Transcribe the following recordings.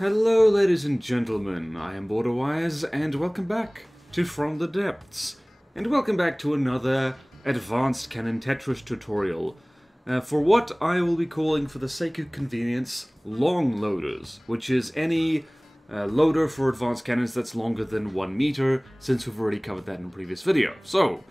Hello, ladies and gentlemen. I am Borderwise, and welcome back to From the Depths. And welcome back to another Advanced Cannon Tetris tutorial uh, for what I will be calling, for the sake of convenience, long loaders, which is any uh, loader for advanced cannons that's longer than one meter, since we've already covered that in a previous video. So,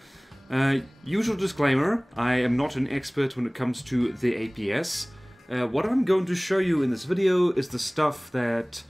uh, usual disclaimer, I am not an expert when it comes to the APS. Uh, what I'm going to show you in this video is the stuff that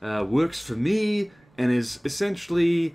uh, works for me and is essentially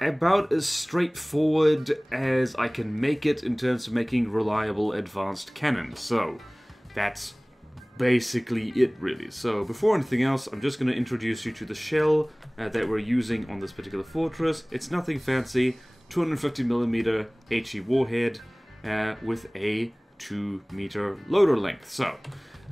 about as straightforward as I can make it in terms of making reliable advanced cannons. So, that's basically it really. So before anything else, I'm just going to introduce you to the shell uh, that we're using on this particular fortress. It's nothing fancy, 250mm HE warhead uh, with a 2 meter loader length. So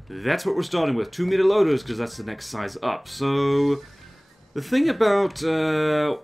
that's what we're starting with, 2 meter loaders because that's the next size up. So the thing about uh,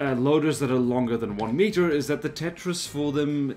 uh, loaders that are longer than 1 meter is that the Tetris for them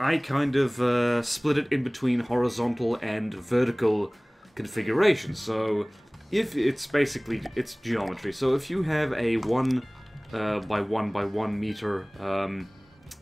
I kind of uh, split it in between horizontal and vertical configuration. So if it's basically, it's geometry. So if you have a 1 uh, by 1 by 1 meter um,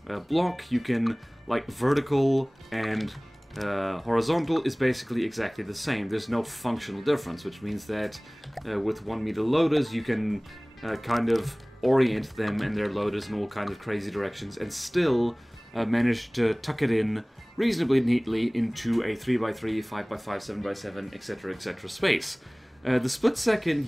uh, block, you can, like, vertical and uh, horizontal is basically exactly the same. There's no functional difference, which means that uh, with 1 meter loaders, you can uh, kind of orient them and their loaders in all kinds of crazy directions and still uh, managed to tuck it in reasonably neatly into a 3x3, 5x5, 7x7, etc., etc. space. Uh, the split second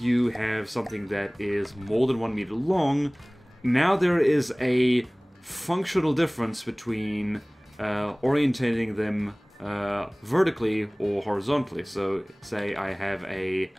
you have something that is more than one meter long, now there is a functional difference between uh, orientating them uh, vertically or horizontally. So, say I have a,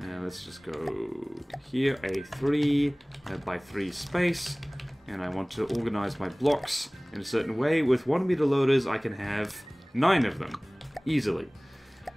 uh, let's just go here, a 3 uh, by 3 space, and I want to organize my blocks in a certain way. With 1 meter loaders, I can have 9 of them, easily.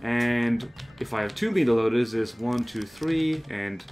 And if I have 2 meter loaders, there's 1, 2, 3, and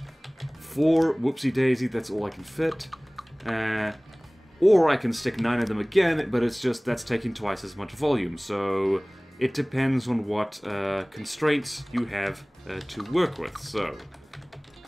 4. Whoopsie daisy, that's all I can fit. Uh, or I can stick 9 of them again, but it's just that's taking twice as much volume. So it depends on what uh, constraints you have uh, to work with. So,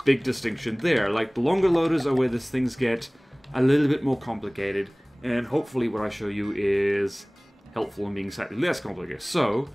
big distinction there. Like, the longer loaders are where these things get a little bit more complicated, and hopefully what I show you is helpful in being slightly less complicated. So,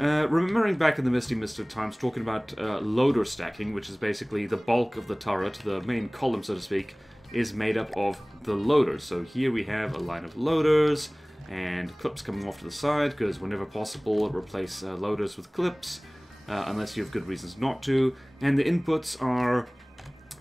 uh, remembering back in the Misty Mist of times talking about uh, loader stacking, which is basically the bulk of the turret, the main column so to speak, is made up of the loaders. So here we have a line of loaders, and clips coming off to the side, because whenever possible replace uh, loaders with clips, uh, unless you have good reasons not to. And the inputs are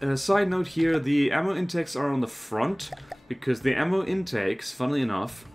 a side note here, the ammo intakes are on the front, because the ammo intakes, funnily enough,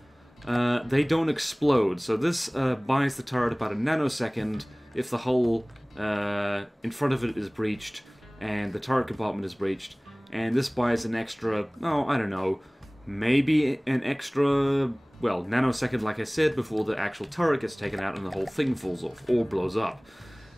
uh, they don't explode. So this uh, buys the turret about a nanosecond if the hull uh, in front of it is breached and the turret compartment is breached. And this buys an extra, oh, I don't know, maybe an extra, well, nanosecond, like I said, before the actual turret gets taken out and the whole thing falls off or blows up.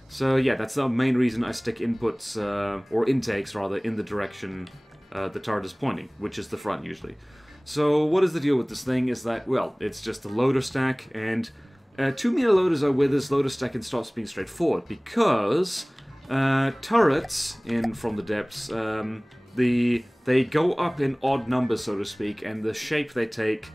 So yeah, that's the main reason I stick inputs, uh, or intakes rather, in the direction uh, the turret is pointing, which is the front usually. So what is the deal with this thing is that, well, it's just a loader stack, and uh, 2 meter loaders are where this loader stack can stops being straightforward, because uh, turrets in From the Depths, um, the they go up in odd numbers, so to speak, and the shape they take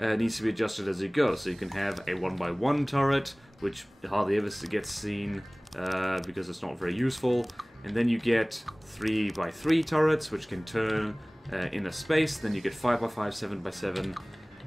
uh, needs to be adjusted as you go. So you can have a 1x1 turret, which hardly ever gets seen uh, because it's not very useful. And then you get 3x3 turrets, which can turn uh, in a space. Then you get 5x5, 7x7,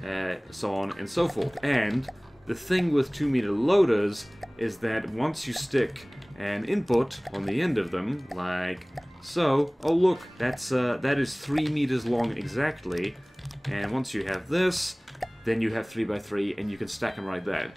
uh, so on and so forth. And the thing with 2 meter loaders is that once you stick an input on the end of them, like so, oh look, that's uh, that is 3 meters long exactly. And once you have this, then you have three by three, and you can stack them right there.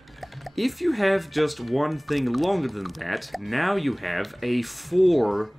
If you have just one thing longer than that, now you have a 4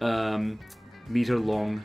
um, meter long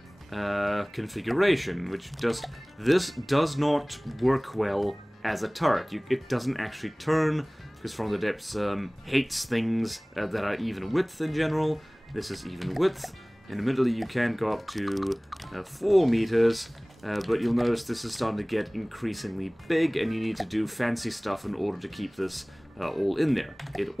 uh, configuration, which just, this does not work well as a turret. You, it doesn't actually turn, because From the Depths um, hates things uh, that are even width in general. This is even width. And admittedly, you can go up to uh, 4 meters, uh, but you'll notice this is starting to get increasingly big, and you need to do fancy stuff in order to keep this uh, all in there. It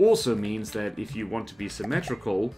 also means that if you want to be symmetrical,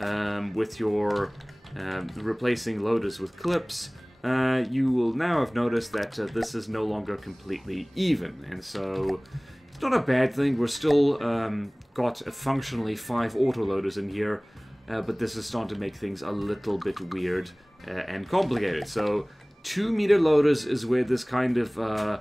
um, with your um, replacing loaders with clips, uh, you will now have noticed that uh, this is no longer completely even, and so it's not a bad thing. We're still um, got functionally five autoloaders in here, uh, but this is starting to make things a little bit weird uh, and complicated. So, two meter loaders is where this kind of uh,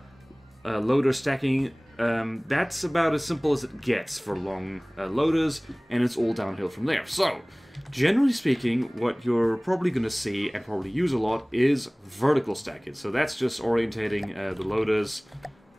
uh, loader stacking um, that's about as simple as it gets for long uh, loaders, and it's all downhill from there. So, generally speaking, what you're probably going to see and probably use a lot is vertical stacking. So that's just orientating uh, the loaders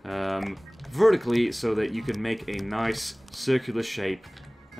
um, vertically so that you can make a nice circular shape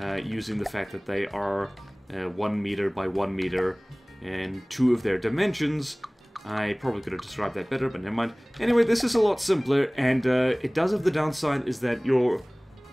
uh, using the fact that they are uh, 1 meter by 1 meter and two of their dimensions I probably could have described that better, but never mind. Anyway, this is a lot simpler, and uh, it does have the downside is that your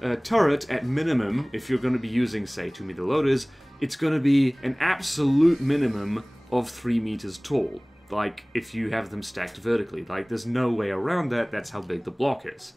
uh, turret, at minimum, if you're going to be using, say, 2 meter loaders, it's going to be an absolute minimum of 3 meters tall. Like, if you have them stacked vertically. Like, there's no way around that, that's how big the block is.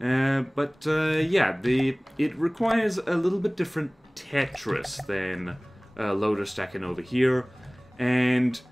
Uh, but, uh, yeah, the it requires a little bit different Tetris than uh, loader stacking over here, and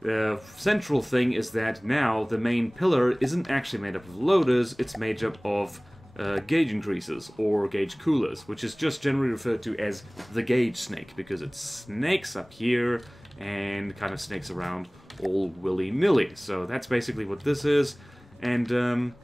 the central thing is that now the main pillar isn't actually made up of loaders, it's made up of uh, gauge increases, or gauge coolers, which is just generally referred to as the gauge snake, because it snakes up here and kind of snakes around all willy-nilly. So that's basically what this is, and um,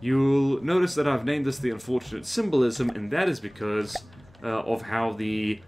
you'll notice that I've named this the unfortunate symbolism, and that is because uh, of how the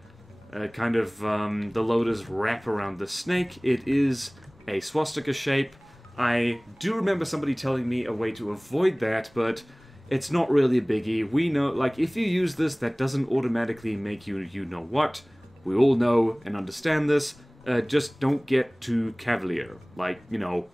uh, kind of um, the loaders wrap around the snake. It is a swastika shape. I do remember somebody telling me a way to avoid that, but it's not really a biggie. We know, like, if you use this, that doesn't automatically make you you know what. We all know and understand this. Uh, just don't get too cavalier. Like, you know,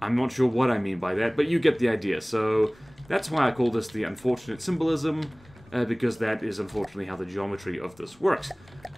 I'm not sure what I mean by that, but you get the idea. So that's why I call this the unfortunate symbolism, uh, because that is unfortunately how the geometry of this works.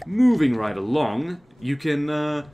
Moving right along, you can uh,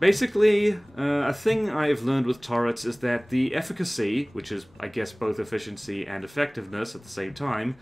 Basically, uh, a thing I've learned with turrets is that the efficacy, which is, I guess, both efficiency and effectiveness at the same time,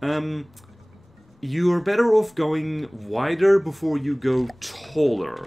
um, you're better off going wider before you go taller.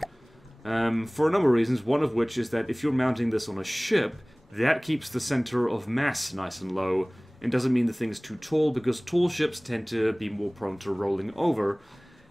Um, for a number of reasons, one of which is that if you're mounting this on a ship, that keeps the center of mass nice and low, and doesn't mean the thing's too tall, because tall ships tend to be more prone to rolling over.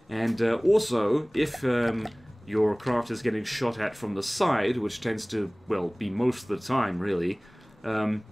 And uh, also, if um, your craft is getting shot at from the side, which tends to, well, be most of the time, really, um,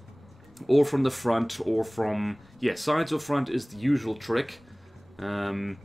or from the front, or from, yeah, sides or front is the usual trick. Um,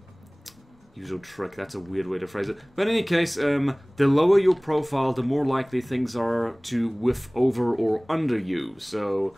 usual trick, that's a weird way to phrase it. But in any case, um, the lower your profile, the more likely things are to whiff over or under you. So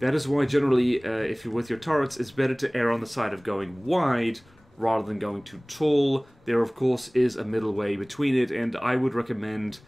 that is why generally, uh, if you're with your turrets, it's better to err on the side of going wide rather than going too tall. There, of course, is a middle way between it, and I would recommend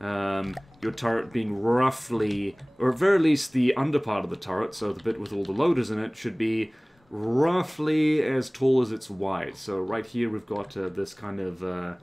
um, your turret being roughly, or at very least the under part of the turret, so the bit with all the loaders in it, should be roughly as tall as it's wide. So right here we've got uh, this kind of uh,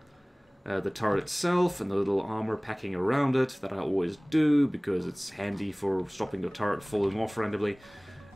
uh, the turret itself and the little armor packing around it that I always do because it's handy for stopping the turret falling off randomly.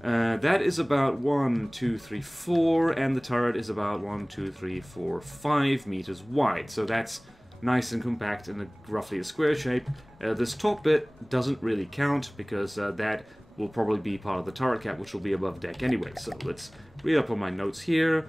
Uh, that is about one, two, three, four, and the turret is about one, two, three, four, five meters wide. So that's nice and compact in a, roughly a square shape. Uh, this top bit doesn't really count because uh, that will probably be part of the turret cap, which will be above deck anyway. So let's read up on my notes here.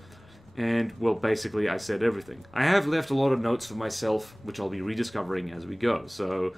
And, well, basically, I said everything. I have left a lot of notes for myself, which I'll be rediscovering as we go. So,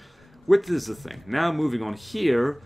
width is the thing. Now, moving on here,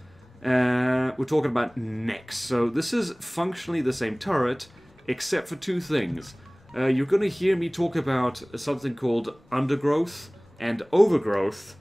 uh, we're talking about necks. So this is functionally the same turret, except for two things. Uh, you're going to hear me talk about something called undergrowth and overgrowth,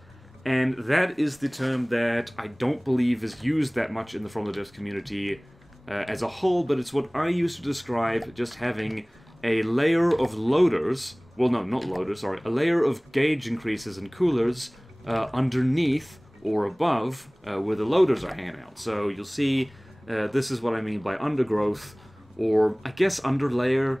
and that is the term that I don't believe is used that much in the From the Depths community uh, as a whole, but it's what I use to describe just having a layer of loaders, well no, not loaders, sorry, a layer of gauge increases and coolers uh, underneath or above uh, where the loaders are hanging out. So you'll see uh, this is what I mean by undergrowth, or I guess underlayer,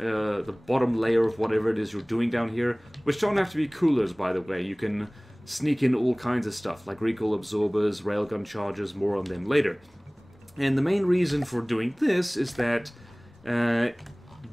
uh, the bottom layer of whatever it is you're doing down here, which don't have to be coolers, by the way. You can sneak in all kinds of stuff, like recoil absorbers, railgun charges, more on them later. And the main reason for doing this is that uh,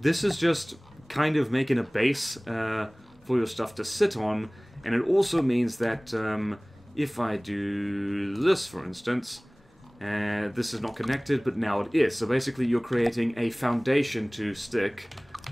this is just kind of making a base uh, for your stuff to sit on, and it also means that um, if I do this, for instance, uh, this is not connected, but now it is. So basically you're creating a foundation to stick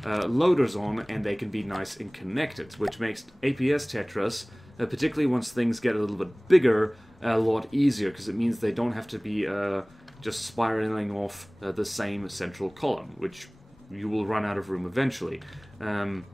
uh, loaders on, and they can be nice and connected, which makes APS Tetris, uh, particularly once things get a little bit bigger, a lot easier, because it means they don't have to be uh, just spiraling off uh, the same central column, which you will run out of room eventually. Um,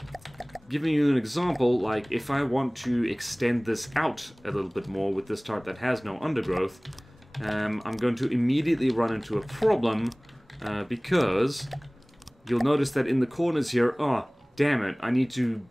giving you an example, like if I want to extend this out a little bit more with this tart that has no undergrowth, um, I'm going to immediately run into a problem uh, because you'll notice that in the corners here, oh, damn it, I need to...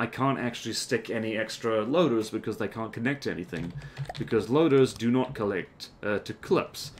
I can't actually stick any extra loaders because they can't connect to anything. Because loaders do not collect uh, to clips.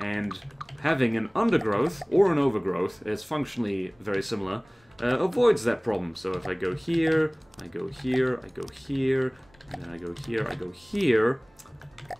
And having an undergrowth or an overgrowth is functionally very similar, uh, avoids that problem. So if I go here, I go here, I go here, and then I go here, I go here.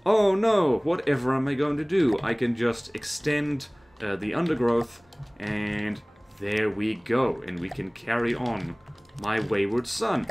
Oh no, whatever am I going to do? I can just extend uh, the undergrowth, and there we go. And we can carry on my wayward son.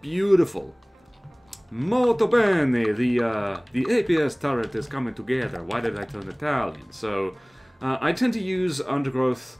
Beautiful. Molto bene! The, uh, the APS turret is coming together. Why did I turn Italian? So, uh, I tend to use undergrowth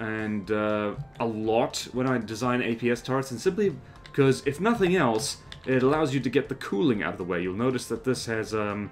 and uh, a lot when I design APS turrets, and simply because, if nothing else, it allows you to get the cooling out of the way. You'll notice that this has, um,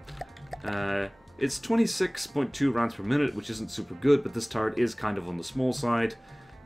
uh, it's 26.2 rounds per minute, which isn't super good, but this turret is kind of on the small side,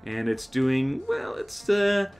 and it's doing, well, it's, uh,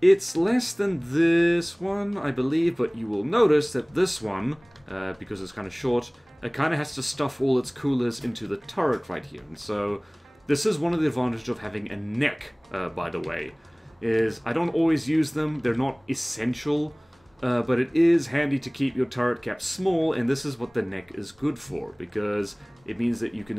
it's less than this one, I believe, but you will notice that this one, uh, because it's kind of short, it kind of has to stuff all its coolers into the turret right here. And so this is one of the advantages of having a neck, uh, by the way, is I don't always use them. They're not essential, uh, but it is handy to keep your turret cap small, and this is what the neck is good for, because it means that you can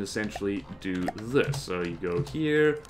essentially do this. So you go here,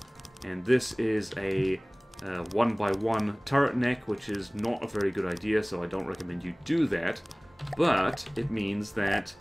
and this is a uh, one by one turret neck, which is not a very good idea, so I don't recommend you do that. But it means that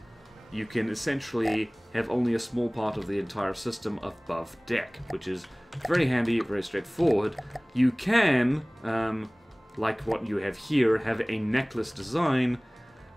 you can essentially have only a small part of the entire system above deck, which is very handy, very straightforward. You can, um, like what you have here, have a necklace design,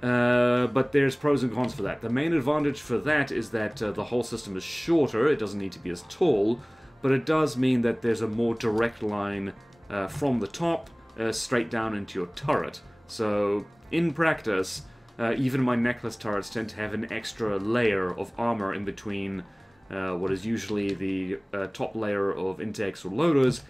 uh, but there's pros and cons for that. The main advantage for that is that uh, the whole system is shorter, it doesn't need to be as tall, but it does mean that there's a more direct line uh, from the top uh, straight down into your turret. So, in practice, uh, even my necklace turrets tend to have an extra layer of armor in between uh, what is usually the uh, top layer of intakes or loaders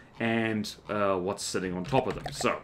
and uh, what's sitting on top of them. So,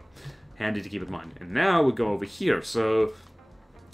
handy to keep in mind. And now we go over here. So,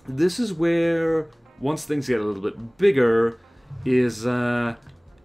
this is where, once things get a little bit bigger, is uh,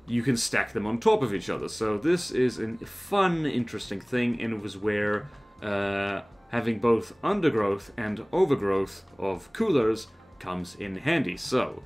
you can stack them on top of each other. So this is a fun, interesting thing, and it was where uh, having both undergrowth and overgrowth of coolers comes in handy. So,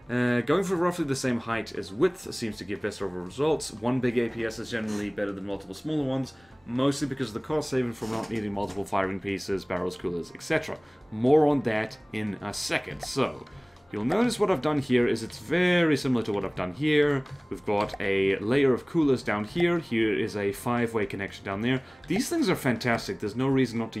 uh, going for roughly the same height as width seems to give best overall results. One big APS is generally better than multiple smaller ones, mostly because of the cost saving from not needing multiple firing pieces, barrels, coolers, etc. More on that in a second. So, you'll notice what I've done here is it's very similar to what I've done here. We've got a layer of coolers down here. Here is a five-way connection down there. These things are fantastic. There's no reason not to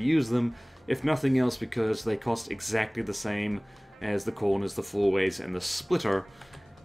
use them, if nothing else because they cost exactly the same as the corners, the four-ways, and the splitter.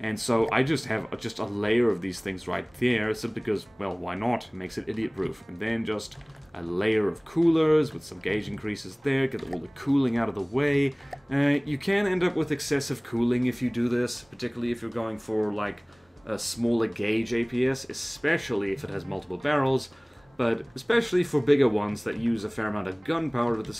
And so I just have just a layer of these things right there, simply because, well, why not? It makes it idiot-proof. And then just a layer of coolers with some gauge increases there, get all the cooling out of the way. Uh, you can end up with excessive cooling if you do this, particularly if you're going for, like, a smaller gauge APS, especially if it has multiple barrels, but especially for bigger ones that use a fair amount of gunpowder, this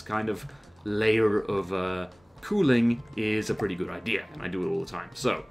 kind of layer of uh, cooling is a pretty good idea, and I do it all the time. So,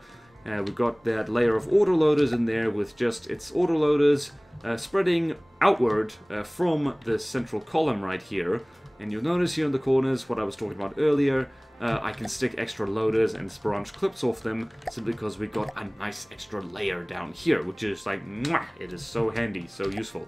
uh, we've got that layer of autoloaders in there with just its autoloaders uh, spreading outward uh, from the central column right here. And you'll notice here in the corners what I was talking about earlier. Uh, I can stick extra loaders and sporange clips off them simply because we got a nice extra layer down here, which is like, mwah, it is so handy, so useful.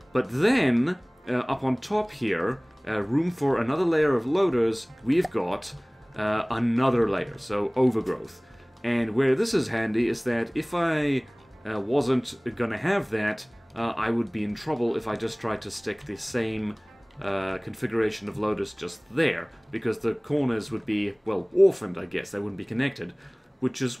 But then, uh, up on top here, uh, room for another layer of loaders, we've got another layer, so overgrowth. And where this is handy is that if I uh, wasn't gonna have that, uh, I would be in trouble if I just tried to stick the same uh, configuration of loaders just there, because the corners would be, well, orphaned, I guess. They wouldn't be connected. Which is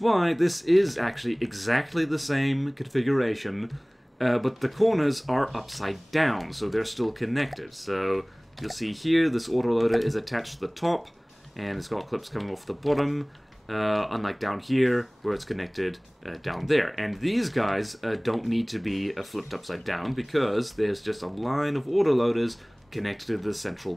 why this is actually exactly the same configuration, uh, but the corners are upside down, so they're still connected. So you'll see here, this autoloader is attached to the top, and it's got clips coming off the bottom, uh, unlike down here, where it's connected uh, down there. And these guys uh, don't need to be uh, flipped upside down, because there's just a line of autoloaders connected to the central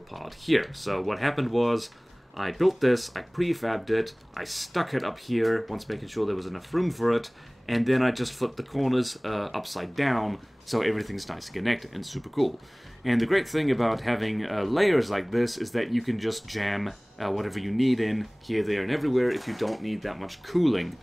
part here. So what happened was, I built this, I prefabbed it, I stuck it up here, once making sure there was enough room for it, and then I just flipped the corners uh, upside down, so everything's nice and connected, and super cool. And the great thing about having uh, layers like this is that you can just jam uh, whatever you need in here, there, and everywhere if you don't need that much cooling.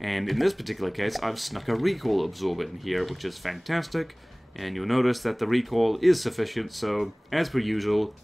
And in this particular case, I've snuck a recoil absorber in here, which is fantastic. And you'll notice that the recoil is sufficient, so as per usual,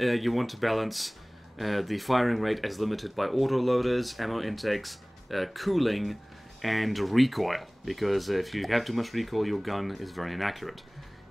uh, you want to balance uh, the firing rate as limited by autoloaders, ammo intakes, uh, cooling, and recoil, because if you have too much recoil, your gun is very inaccurate.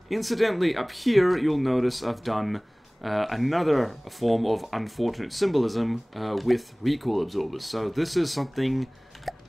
Incidentally, up here, you'll notice I've done uh, another form of unfortunate symbolism uh, with recoil absorbers. So this is something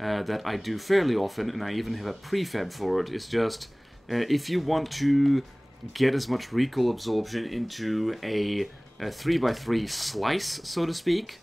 uh, that I do fairly often, and I even have a prefab for it. It's just, uh, if you want to get as much recoil absorption into a a 3x3 slice, so to speak.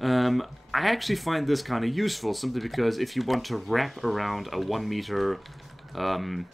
Um, I actually find this kind of useful, simply because if you want to wrap around a 1 meter, um,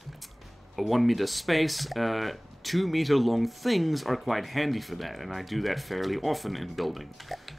a 1 meter space, uh, 2 meter long things are quite handy for that, and I do that fairly often in building.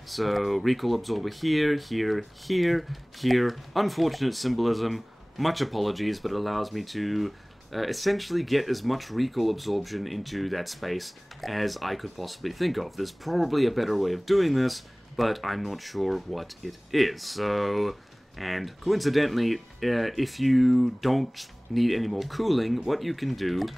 So, Recoil absorber here, here, here, here, unfortunate symbolism, much apologies, but it allows me to uh, essentially get as much recoil absorption into that space as I could possibly think of. There's probably a better way of doing this, but I'm not sure what it is. So, and coincidentally, uh, if you don't need any more cooling, what you can do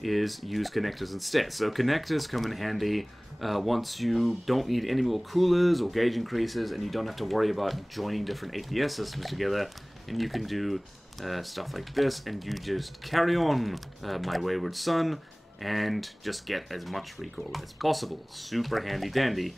is use connectors instead. So connectors come in handy uh, once you don't need any more coolers or gauge increases and you don't have to worry about joining different APS systems together and you can do uh, stuff like this and you just carry on uh, my wayward son and just get as much recoil as possible. Super handy dandy.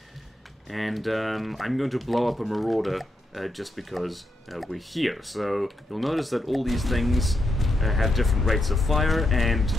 And um, I'm going to blow up a Marauder uh, just because uh, we're here. So you'll notice that all these things uh, have different rates of fire, and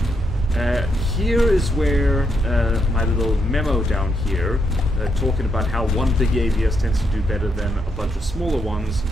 uh, here is where uh, my little memo down here, uh, talking about how one big APS tends to do better than a bunch of smaller ones.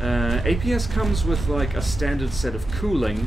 APS comes with like a standard set of cooling,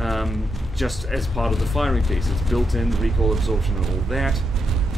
um, just as part of the firing piece. It's built in, recoil absorption and all that.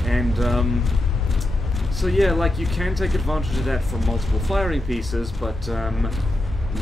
And, um, so yeah, like, you can take advantage of that from multiple firing pieces, but, um,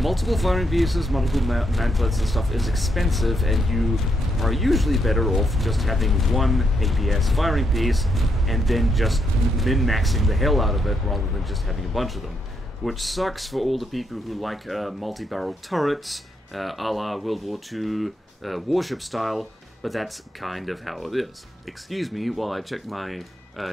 multiple firing pieces, multiple ma mantlets and stuff is expensive, and you are usually better off just having one APS firing piece, and then just min-maxing the hell out of it, rather than just having a bunch of them. Which sucks for all the people who like uh, multi-barrel turrets, uh, a la World War II uh, warship style, but that's kind of how it is. Excuse me while I check my uh,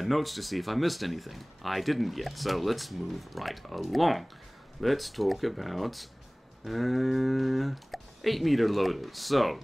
notes to see if I missed anything. I didn't yet, so let's move right along. Let's talk about uh, 8 meter loaders. So,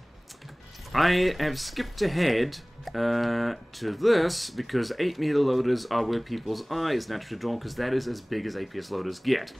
I have skipped ahead uh, to this because 8 meter loaders are where people's eye is naturally drawn because that is as big as APS loaders get.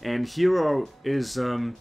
And here are, is um,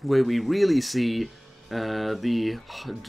where we really see uh, the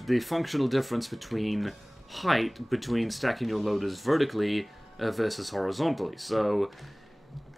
the functional difference between height between stacking your loaders vertically uh, versus horizontally. So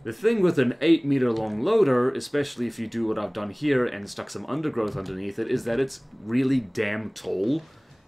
the thing with an 8 meter long loader, especially if you do what I've done here and stuck some undergrowth underneath it, is that it's really damn tall.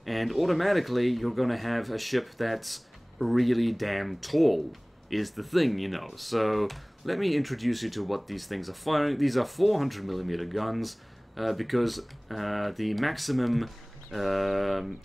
And automatically you're going to have a ship that's really damn tall, is the thing, you know. So let me introduce you to what these things are firing. These are 400 millimeter guns uh, because uh, the maximum um,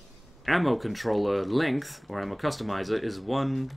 ammo controller length, or ammo customizer, is one,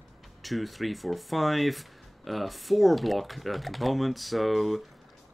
two, three, four, five, uh, four block uh, components, so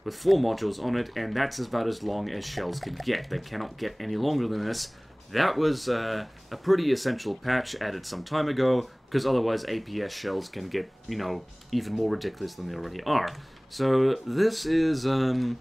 with four modules on it, and that's about as long as shells can get. They cannot get any longer than this. That was uh, a pretty essential patch added some time ago, because otherwise APS shells can get, you know, even more ridiculous than they already are. So this is um,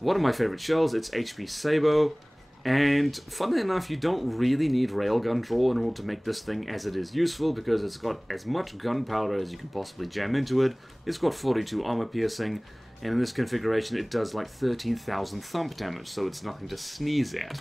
one of my favorite shells. It's HP Sabot, And funnily enough, you don't really need railgun draw in order to make this thing as it is useful, because it's got as much gunpowder as you can possibly jam into it. It's got 42 armor piercing, and in this configuration it does like 13,000 thump damage, so it's nothing to sneeze at.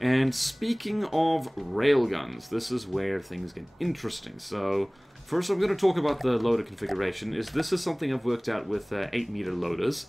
And speaking of railguns, this is where things get interesting. So, first I'm going to talk about the loader configuration. Is This is something I've worked out with uh, 8 meter loaders.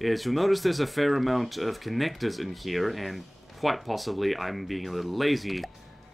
Is you'll notice there's a fair amount of connectors in here, and quite possibly I'm being a little lazy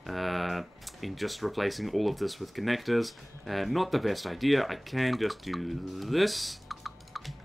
uh, in just replacing all of this with connectors. Uh, not the best idea. I can just do this.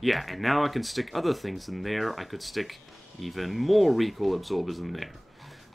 Yeah, and now I can stick other things in there. I could stick even more recoil absorbers in there.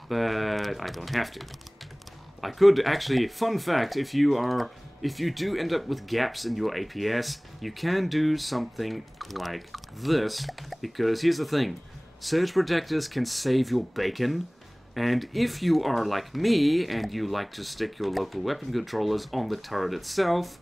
But I don't have to. I could actually, fun fact, if you are, if you do end up with gaps in your APS, you can do something like this, because here's the thing, Surge protectors can save your bacon, and if you are like me, and you like to stick your local weapon controllers on the turret itself,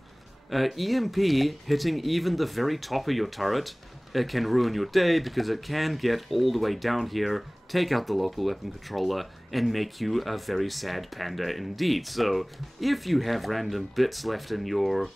uh, EMP hitting even the very top of your turret uh, can ruin your day because it can get all the way down here, take out the local weapon controller, and make you a very sad panda indeed. So, if you have random bits left in your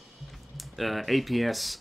uh, APS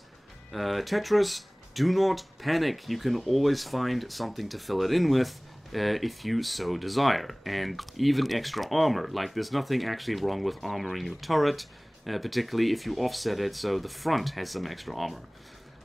uh, Tetris, do not panic. You can always find something to fill it in with uh, if you so desire. And even extra armor. Like, there's nothing actually wrong with armoring your turret, uh, particularly if you offset it so the front has some extra armor.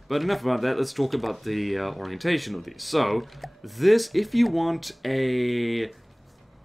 But enough about that, let's talk about the uh, orientation of these. So, this, if you want a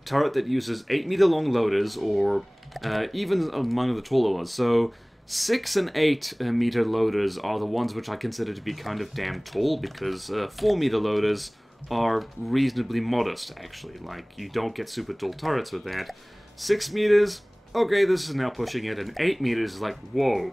turret that uses 8 meter long loaders, or uh, even among the taller ones, so 6 and 8 uh, meter loaders are the ones which I consider to be kind of damn tall because uh, 4 meter loaders are reasonably modest actually. Like, you don't get super tall turrets with that. 6 meters, okay, this is now pushing it, and 8 meters is like, whoa.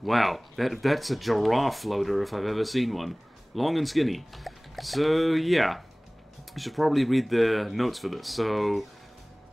Wow, that that's a giraffe loader if I've ever seen one. Long and skinny. So, yeah. You should probably read the notes for this. So,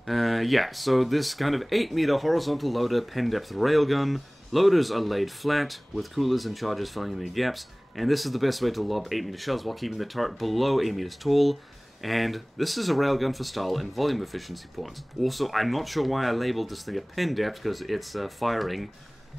uh, yeah, so this kind of 8 meter horizontal loader pen depth railgun. Loaders are laid flat, with coolers and charges filling in the gaps, and this is the best way to lob 8 meter shells while keeping the turret below 8 meters tall. And this is a railgun for style and volume efficiency points. Also, I'm not sure why I labeled this thing a pen depth, because it's uh, firing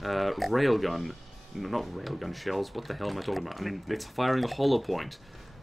uh, railgun. No, not railgun shells, what the hell am I talking about? I mean, it's firing a hollow point.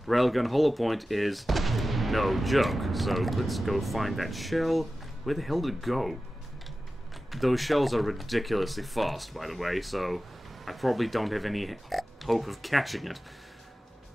Railgun hollow point is no joke. So let's go find that shell. Where the hell did it go? Those shells are ridiculously fast, by the way, so I probably don't have any hope of catching it.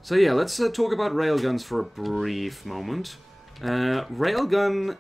So yeah, let's uh, talk about railguns for a brief moment. Uh, railgun...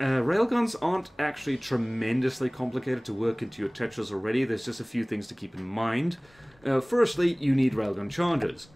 Uh, railguns aren't actually tremendously complicated to work into your Tetris already, there's just a few things to keep in mind. Uh, firstly, you need railgun charges.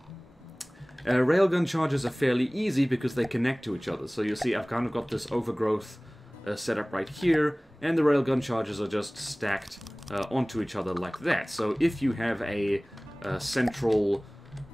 Uh, railgun charges are fairly easy because they connect to each other. So you'll see I've kind of got this overgrowth uh, set up right here, and the railgun charges are just stacked uh, onto each other like that. So if you have a, a central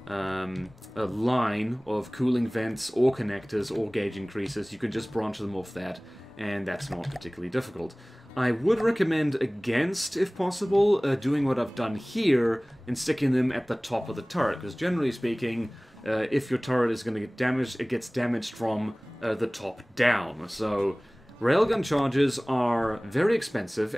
um, a line of cooling vents or connectors or gauge increases, you can just branch them off that, and that's not particularly difficult. I would recommend against, if possible, uh, doing what I've done here and sticking them at the top of the turret, because generally speaking, uh, if your turret is going to get damaged, it gets damaged from uh, the top down. So railgun charges are very expensive,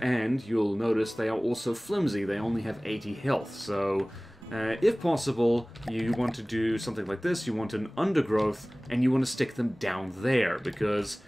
and you'll notice they are also flimsy. They only have 80 health, so uh, if possible, you want to do something like this. You want an undergrowth, and you want to stick them down there, because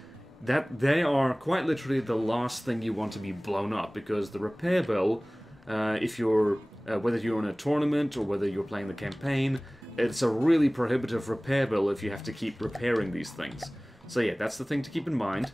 that they are quite literally the last thing you want to be blown up, because the repair bill, uh, if you're, uh, whether you're in a tournament or whether you're playing the campaign, it's a really prohibitive repair bill if you have to keep repairing these things. So yeah, that's the thing to keep in mind.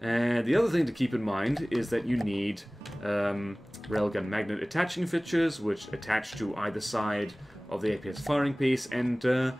And the other thing to keep in mind is that you need um, railgun magnet attaching fixtures, which attach to either side of the APS firing piece, and uh,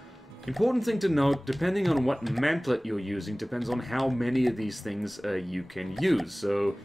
important thing to note, depending on what mantlet you're using, depends on how many of these things uh, you can use. So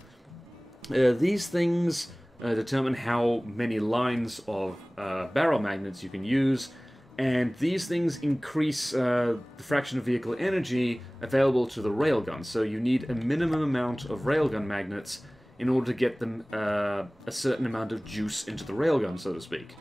uh, these things uh, determine how many lines of uh, barrel magnets you can use, and these things increase uh, the fraction of vehicle energy available to the railgun. So you need a minimum amount of railgun magnets in order to get them uh, a certain amount of juice into the railgun, so to speak.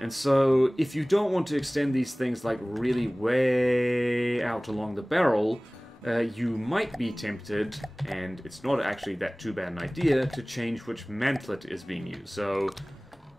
And so, if you don't want to extend these things like really way out along the barrel, uh, you might be tempted, and it's not actually that too bad an idea, to change which mantlet is being used. So,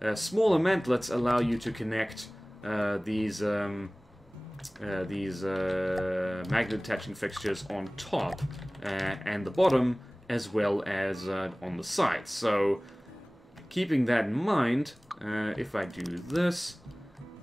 uh, smaller mantlets allow you to connect uh, these um, uh, these uh, magnet attaching fixtures on top uh, and the bottom, as well as on the sides. So, keeping that in mind, if I do this,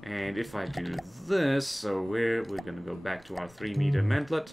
and if I do this, so we're, we're going to go back to our 3 meter mantlet.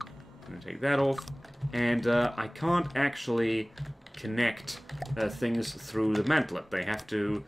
I'm going to take that off. And uh, I can't actually connect uh, things through the mantlet. They have to...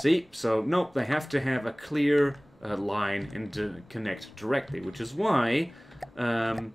See? So, nope, they have to have a clear uh, line and connect directly, which is why um,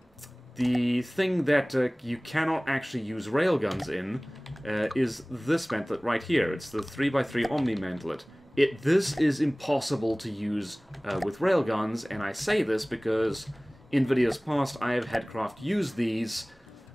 the thing that uh, you cannot actually use railguns in uh, is this mantlet right here. It's the 3x3 Omni mantlet. It, this is impossible to use uh, with railguns, and I say this because in videos past I have had craft use these,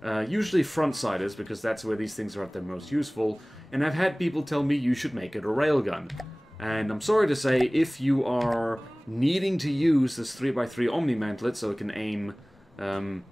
uh, usually front-siders, because that's where these things are at their most useful, and I've had people tell me you should make it a railgun. And I'm sorry to say, if you are needing to use this 3x3 Omni Mantlet so it can aim um,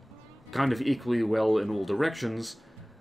kind of equally well in all directions,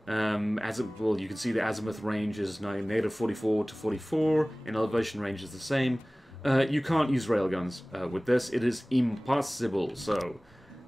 um, as it, well, you can see the azimuth range is negative 44 to 44, and elevation range is the same. Uh, you can't use railguns uh, with this. It is impossible. So,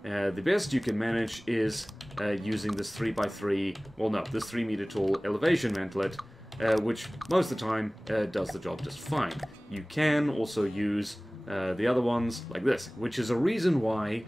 uh, the best you can manage is uh, using this 3x3, well no, this 3 meter tall elevation mantlet, uh, which most of the time uh, does the job just fine. You can also use the other ones like this, which is a reason why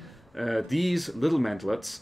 these little mantlets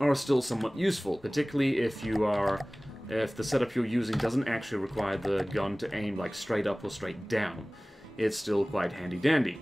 are still somewhat useful, particularly if you are if the setup you're using doesn't actually require the gun to aim like straight up or straight down. It's still quite handy dandy.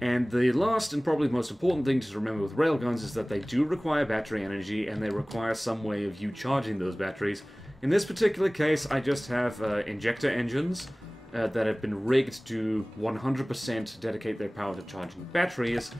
And the last and probably most important thing to remember with railguns is that they do require battery energy and they require some way of you charging those batteries. In this particular case, I just have uh, injector engines uh, that have been rigged to 100% dedicate their power to charging batteries,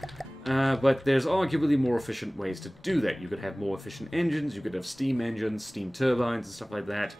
uh, but there's arguably more efficient ways to do that. You could have more efficient engines, you could have steam engines, steam turbines, and stuff like that.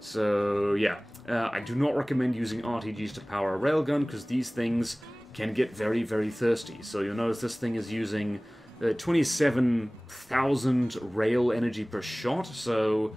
So, yeah. Uh, I do not recommend using RTGs to power a railgun, because these things can get very, very thirsty. So you'll notice this thing is using uh, 27,000 rail energy per shot, so...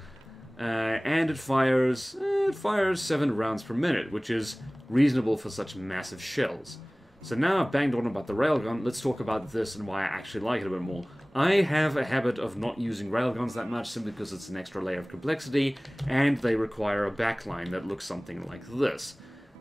Uh, and it fires, uh, it fires 7 rounds per minute, which is reasonable for such massive shells. So now I've banged on about the railgun, let's talk about this and why I actually like it a bit more. I have a habit of not using railguns that much simply because it's an extra layer of complexity, and they require a backline that looks something like this.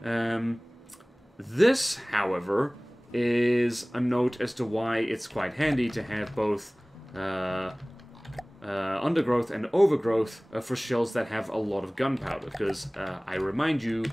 Um, this, however, is a note as to why it's quite handy to have both uh, uh, undergrowth and overgrowth uh, for shells that have a lot of gunpowder, because uh, I remind you,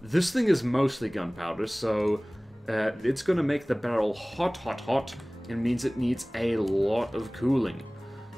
this thing is mostly gunpowder, so uh, it's going to make the barrel hot, hot, hot, and means it needs a lot of cooling.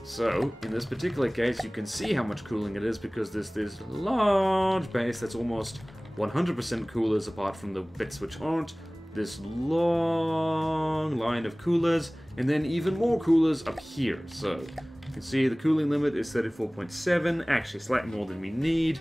So, in this particular case, you can see how much cooling it is because there's this large base that's almost 100% coolers apart from the bits which aren't, this long line of coolers, and then even more coolers up here. So you can see the cooling limit is 34.7, actually slightly more than we need.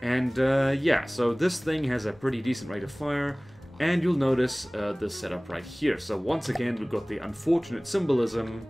And uh, yeah, so this thing has a pretty decent rate of fire, and you'll notice uh, the setup right here. So once again, we've got the unfortunate symbolism,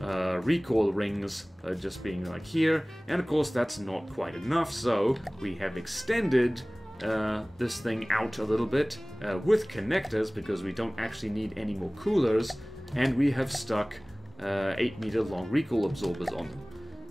uh, recoil rings uh, just being like here, and of course that's not quite enough, so we have extended uh, this thing out a little bit uh, with connectors because we don't actually need any more coolers and we have stuck uh, 8 meter long recoil absorbers on them.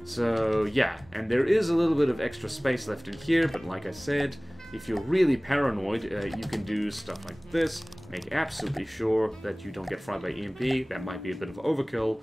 So yeah, and there is a little bit of extra space left in here, but like I said, if you're really paranoid, uh, you can do stuff like this, make absolutely sure that you don't get fried by EMP, that might be a bit of overkill,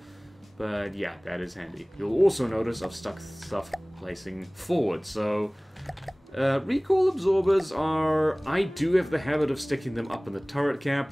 but yeah, that is handy. You'll also notice I've stuck stuff placing forward, so uh, recoil absorbers are... I do have the habit of sticking them up in the turret cap.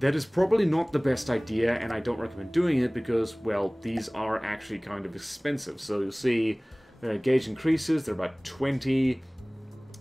That is probably not the best idea, and I don't recommend doing it because, well, these are actually kind of expensive. So you'll see uh, gauge increases, they're about 20.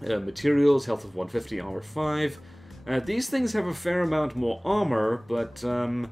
Uh, materials, health of 150, armor 5. Uh, these things have a fair amount more armor, but um,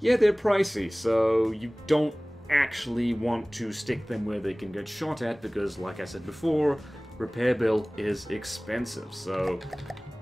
yeah, they're pricey, so you don't actually want to stick them where they can get shot at because, like I said before, repair bill is expensive. So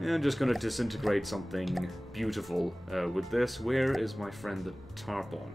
I'm just gonna disintegrate something beautiful uh, with this. Where is my friend the Tarpon?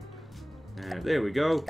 Uh, there we go.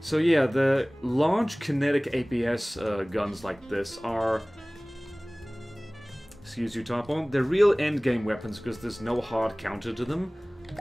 So yeah, the large kinetic APS uh, guns like this are... Excuse you, Tarpon. They're real endgame weapons because there's no hard counter to them.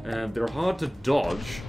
Uh, they're hard to dodge,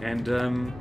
and um,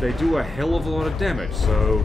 they do a hell of a lot of damage, so...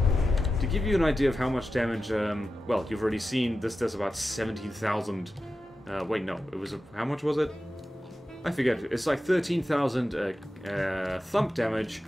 To give you an idea of how much damage, um, well, you've already seen this does about 17,000... Uh, wait, no, it was, a, how much was it? I forget, it's like 13,000 uh, uh, thump damage.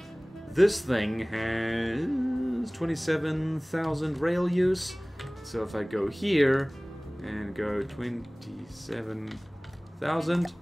This thing has 27,000 rail use. So if I go here and go 27,000,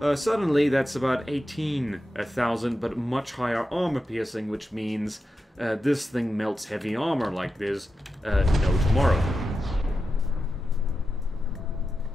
uh, suddenly that's about 18,000, but much higher armor piercing, which means uh, this thing melts heavy armor like there's uh, no tomorrow.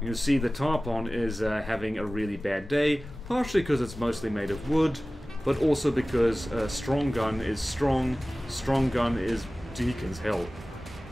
You see the Tarpon is uh, having a really bad day, partially because it's mostly made of wood, but also because uh, Strong Gun is strong, Strong Gun is Deacon's hell.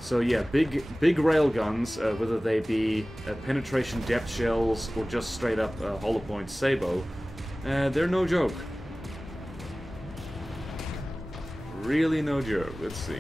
So yeah, big big rail guns, uh, whether they be uh, penetration depth shells or just straight up uh, hollow point sabot, uh, they're no joke. Really no joke. Let's see.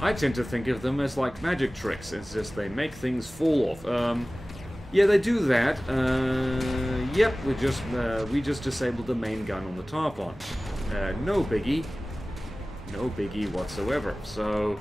I tend to think of them as like magic tricks. It's just they make things fall off. Um, yeah, they do that. Uh, yep, we just uh, we just disabled the main gun on the Tarpon. No biggie. No biggie whatsoever. So,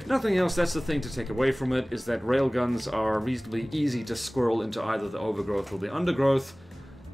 if nothing else, that's the thing to take away from it, is that railguns are reasonably easy to squirrel into either the overgrowth or the undergrowth.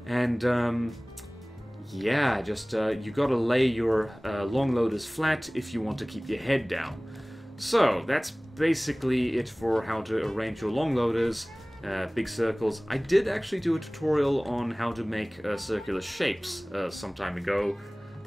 And, um, yeah, just, uh, you gotta lay your uh, long loaders flat if you want to keep your head down. So, that's basically it for how to arrange your long loaders, uh, big circles. I did actually do a tutorial on how to make uh, circular shapes uh, some time ago.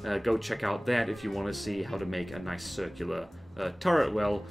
Uh, go check out that if you want to see how to make a nice circular uh, turret well.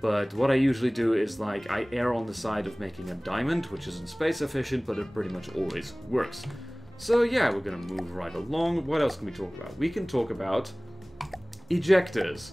But what I usually do is like I err on the side of making a diamond, which isn't space efficient, but it pretty much always works. So yeah, we're gonna move right along. What else can we talk about? We can talk about ejectors.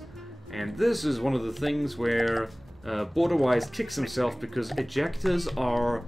And this is one of the things where uh, Borderwise kicks himself because ejectors are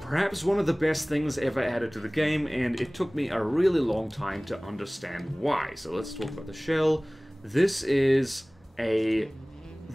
perhaps one of the best things ever added to the game, and it took me a really long time to understand why. So let's talk about the shell. This is a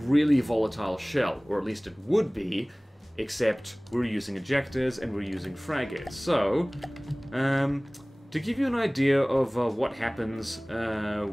really volatile shell, or at least it would be, except we're using ejectors and we're using fraggers. So, um, to give you an idea of uh, what happens uh,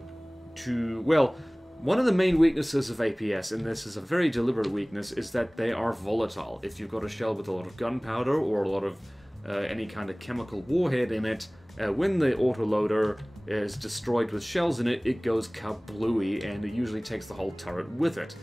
to, well, one of the main weaknesses of APS, and this is a very deliberate weakness, is that they are volatile. If you've got a shell with a lot of gunpowder or a lot of uh, any kind of chemical warhead in it, uh, when the autoloader is destroyed with shells in it, it goes kablooey, and it usually takes the whole turret with it.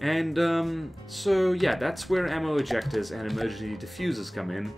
And um, so, yeah, that's where ammo ejectors and emergency defusers come in.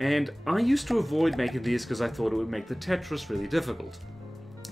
And I used to avoid making these because I thought it would make the Tetris really difficult.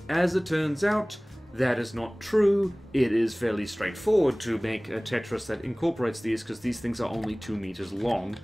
As it turns out, that is not true. It is fairly straightforward to make a Tetris that incorporates these because these things are only 2 meters long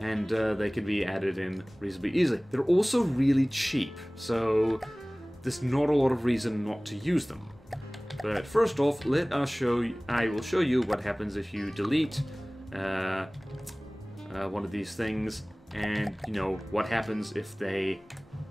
and uh, they can be added in reasonably easily. They're also really cheap, so there's not a lot of reason not to use them. But first off, let us show you, I will show you what happens if you delete uh, uh, one of these things and, you know, what happens if they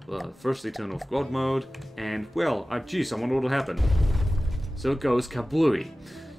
well, first they turn off God mode, and, well, uh, geez, I wonder what'll happen. So it goes kablooey.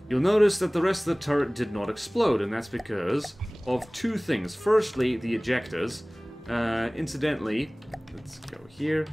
You'll notice that the rest of the turret did not explode, and that's because of two things. Firstly, the ejectors. Uh, incidentally, let's go here.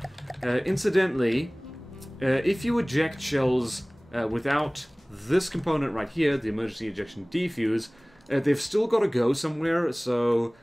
Uh, incidentally, uh, if you eject shells uh, without this component right here, the emergency ejection defuse, uh, they've still got to go somewhere, so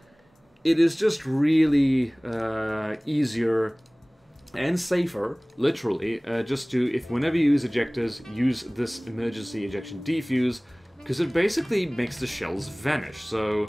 it is just really uh, easier and safer, literally, uh, just to, if whenever you use ejectors, use this emergency ejection defuse, because it basically makes the shells vanish. So,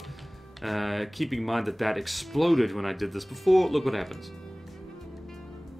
keeping in mind that that exploded when I did this before, look what happens.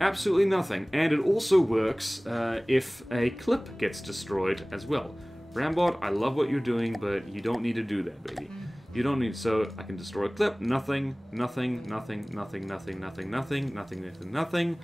Absolutely nothing. And it also works uh, if a clip gets destroyed as well. Rambot, I love what you're doing, but you don't need to do that, baby. You don't need, so I can destroy a clip, nothing, nothing, nothing, nothing, nothing, nothing, nothing, nothing, nothing, nothing.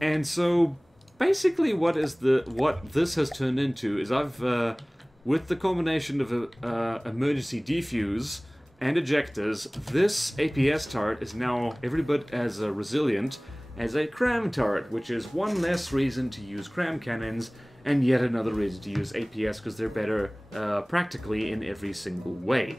And so, basically what is the, what this has turned into is I've, uh, with the combination of a, uh, emergency defuse and ejectors, this APS turret is now every bit as uh, resilient as a cram turret, which is one less reason to use cram cannons and yet another reason to use APS because they're better uh, practically in every single way.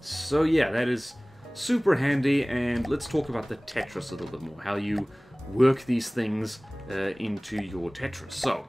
So yeah, that is super handy, and let's talk about the Tetris a little bit more, how you work these things uh, into your Tetris. So,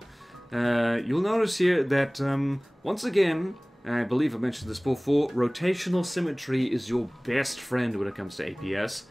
uh, you'll notice here that, um, once again, I believe I mentioned this before, rotational symmetry is your best friend when it comes to APS.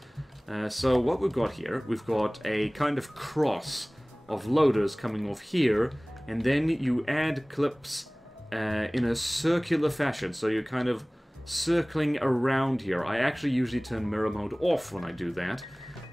Uh, so what we've got here, we've got a kind of cross of loaders coming off here, and then you add clips uh, in a circular fashion. So you're kind of circling around here. I actually usually turn mirror mode off when I do that.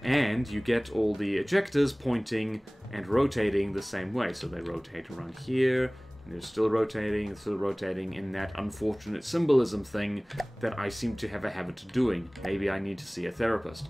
And you get all the ejectors pointing and rotating the same way. So they rotate around here, and they're still rotating, still rotating in that unfortunate symbolism thing that I seem to have a habit of doing. Maybe I need to see a therapist.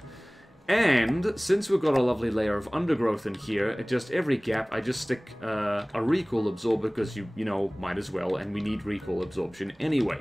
And since we've got a lovely layer of undergrowth in here, at just every gap I just stick uh, a recoil absorber because you, you know, might as well, and we need recoil absorption anyway.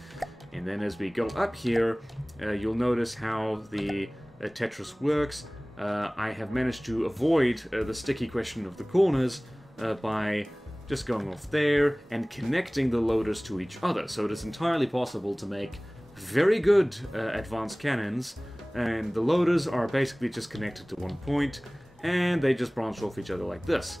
And then as we go up here, uh, you'll notice how the uh, Tetris works. Uh, I have managed to avoid uh, the sticky question of the corners uh, by just going off there and connecting the loaders to each other. So it is entirely possible to make very good advanced cannons and the loaders are basically just connected to one point, and they just branch off each other like this.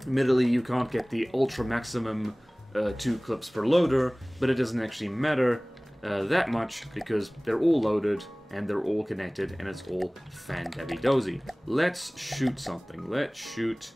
Admittedly, you can't get the ultra maximum uh, two clips per loader, but it doesn't actually matter uh, that much because they're all loaded and they're all connected and it's all fan-dabby-dozy. Let's shoot something. Let's shoot...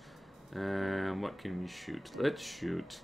Um, what can we shoot? Let's shoot...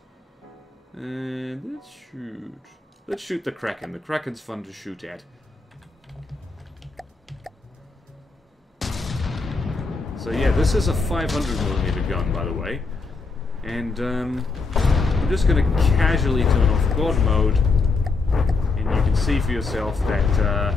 Uh, let's shoot... Let's shoot the Kraken. The Kraken's fun to shoot at. So yeah, this is a 500mm gun, by the way. And um, I'm just going to casually turn off God mode. And you can see for yourself that uh,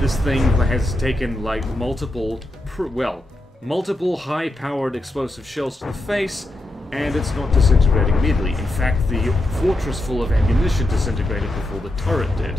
this thing has taken like multiple, well, multiple high-powered explosive shells to the face, and it's not disintegrating immediately. In fact, the fortress full of ammunition disintegrated before the turret did.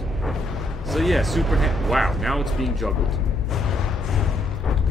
So yeah, super... Wow, now it's being juggled.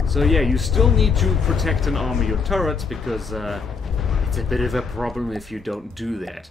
So yeah, you still need to protect and armor your turrets because uh, it's a bit of a problem if you don't do that.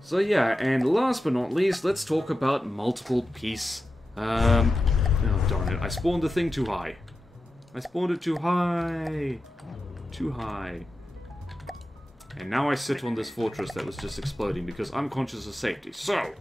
So yeah, and last but not least, let's talk about multiple piece. Um, oh darn it, I spawned the thing too high. I spawned it too high. Too high. And now I sit on this fortress that was just exploding because I'm conscious of safety. So,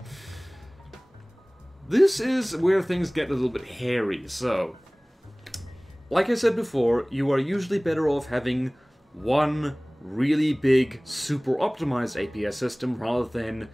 this is where things get a little bit hairy. So, like I said before, you are usually better off having one really big, super optimized APS system rather than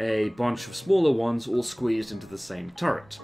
a bunch of smaller ones all squeezed into the same turret.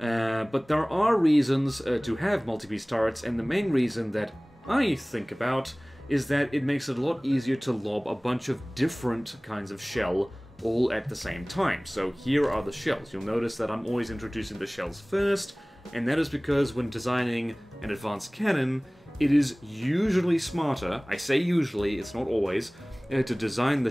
Uh, but there are reasons uh, to have multi-piece turrets, and the main reason that I think about is that it makes it a lot easier to lob a bunch of different kinds of shell all at the same time. So here are the shells. You'll notice that I'm always introducing the shells first, and that is because when designing an advanced cannon, it is usually smarter, I say usually, it's not always, uh, to design the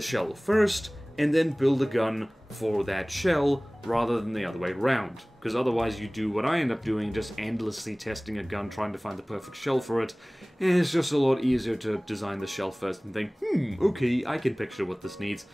shell first and then build a gun for that shell rather than the other way around. Because otherwise you do what I end up doing, just endlessly testing a gun, trying to find the perfect shell for it, and it's just a lot easier to design the shell first and think, hmm, okay, I can picture what this needs.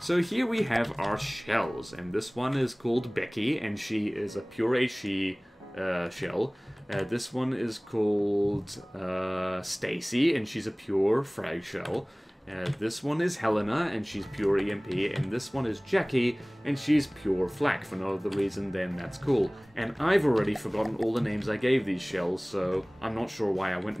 So here we have our shells, and this one is called Becky, and she is a pure HE uh, shell. Uh, this one is called uh, Stacy, and she's a pure frag shell. Uh, this one is Helena, and she's pure EMP, and this one is Jackie, and she's pure flak, for no other reason than that's cool. And I've already forgotten all the names I gave these shells, so I'm not sure why I went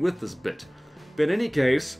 with this bit. But in any case,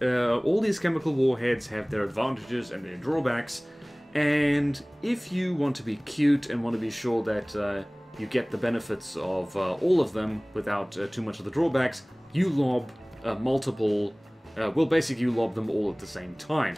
uh, all these chemical warheads have their advantages and their drawbacks, and if you want to be cute and want to be sure that uh, you get the benefits of uh, all of them without uh, too much of the drawbacks. You lob uh, multiple, uh, well basically you lob them all at the same time.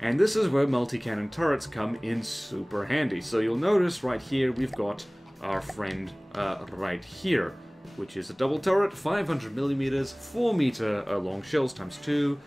And this is where multi-cannon turrets come in super handy. So you'll notice right here we've got our friend uh, right here, which is a double turret, 500 millimeters, 4 meter uh, long shells times 2,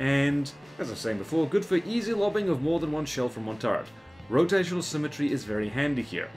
and, as I was saying before, good for easy lobbing of more than one shell from one turret. Rotational symmetry is very handy here.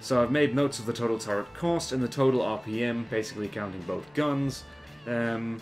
So I've made notes of the total turret cost and the total RPM, basically counting both guns. Um,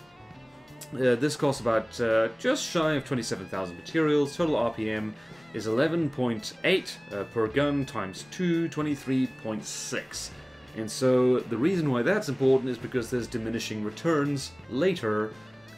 uh, this costs about uh, just shy of 27,000 materials. Total RPM is 11.8 uh, per gun times 2, 23.6. And so the reason why that's important is because there's diminishing returns later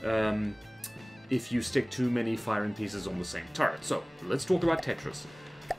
um, if you stick too many firing pieces on the same turret. So let's talk about Tetris.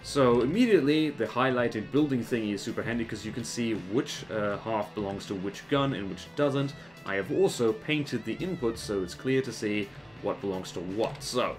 So immediately the highlighted building thingy is super handy because you can see which uh, half belongs to which gun and which doesn't. I have also painted the inputs so it's clear to see what belongs to what. So,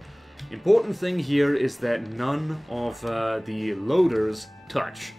important thing here is that none of uh, the loaders touch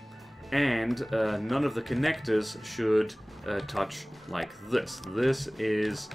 and uh, none of the connectors should uh, touch like this. This is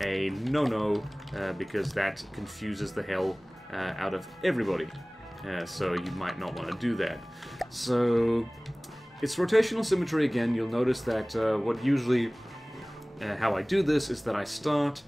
a no-no uh, because that confuses the hell uh, out of everybody. Uh, so you might not want to do that. So it's rotational symmetry again. You'll notice that uh, what usually how I do this is that I start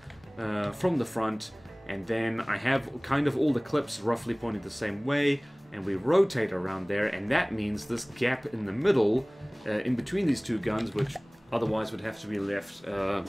from the front and then I have kind of all the clips roughly pointed the same way and we rotate around there, and that means this gap in the middle, uh, in between these two guns, which otherwise would have to be left uh,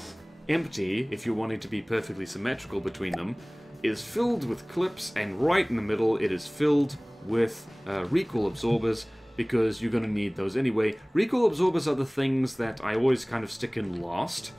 empty if you wanted to be perfectly symmetrical between them, is filled with clips, and right in the middle it is filled with uh, recoil absorbers, because you're going to need those anyway. Recoil absorbers are the things that I always kind of stick in last,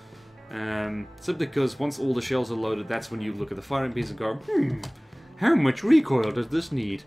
um, simply because once all the shells are loaded, that's when you look at the firing piece and go, hmm, how much recoil does this need?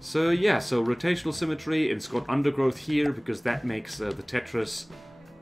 So yeah, so rotational symmetry, it's got undergrowth here because that makes uh, the Tetris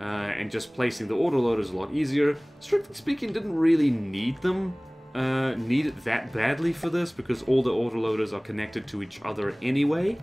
uh, and just placing the autoloaders a lot easier. Strictly speaking, didn't really need them, uh, need it that badly for this because all the autoloaders are connected to each other anyway.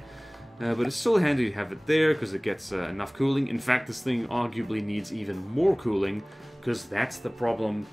Uh, but it's still handy to have it there because it gets uh, enough cooling. In fact, this thing arguably needs even more cooling because that's the problem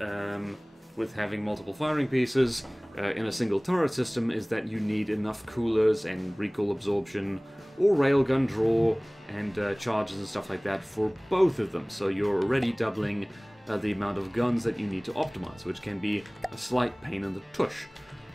um, with having multiple firing pieces uh, in a single turret system is that you need enough coolers and recoil absorption or railgun draw and uh, charges and stuff like that for both of them. So you're already doubling uh, the amount of guns that you need to optimize, which can be a slight pain in the tush.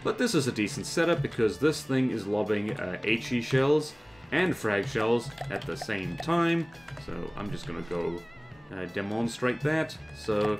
But this is a decent setup because this thing is lobbing uh, HE shells and frag shells at the same time. So I'm just gonna go uh, demonstrate that. So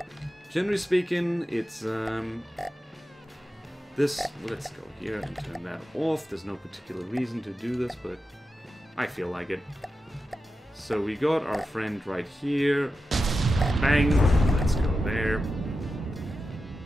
generally speaking, it's um, this, let's go here and turn that off. There's no particular reason to do this, but I feel like it. So we got our friend right here. Bang! Let's go there.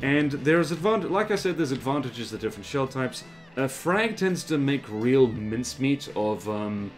And there's advantage, like I said, there's advantages to different shell types. Uh, frag tends to make real mincemeat of um,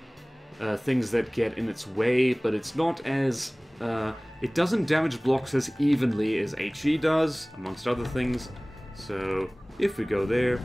uh, things that get in its way, but it's not as... Uh, it doesn't damage blocks as evenly as HE does, amongst other things. So if we go there.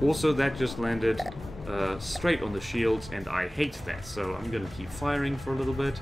Also, that just landed uh, straight on the shields, and I hate that, so I'm gonna keep firing for a little bit.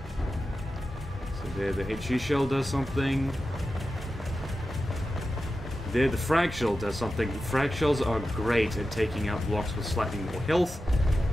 So there the HE shell does something. There the frag shell does something. Frag shells are great at taking out blocks with slightly more health,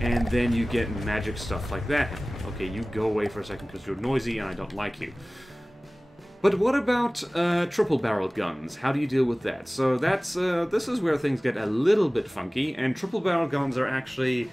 and then you get magic stuff like that. Okay, you go away for a second because you're noisy and I don't like you. But what about uh, triple-barreled guns? How do you deal with that? So that's uh, this is where things get a little bit funky, and triple-barrel guns are actually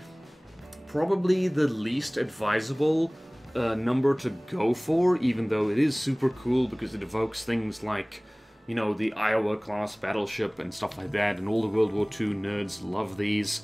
probably the least advisable uh, number to go for, even though it is super cool because it evokes things like, you know, the Iowa-class battleship and stuff like that, and all the World War II nerds love these,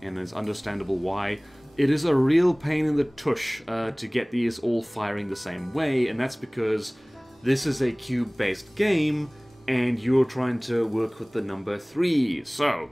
and it's understandable why. It is a real pain in the tush uh, to get these all firing the same way, and that's because this is a cube-based game, and you're trying to work with the number 3. So,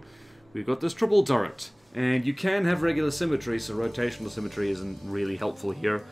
we've got this triple turret, and you can have regular symmetry, so rotational symmetry isn't really helpful here.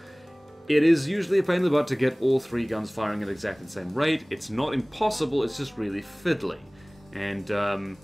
It is usually a pain in the butt to get all three guns firing at exactly the same rate. It's not impossible, it's just really fiddly. And um,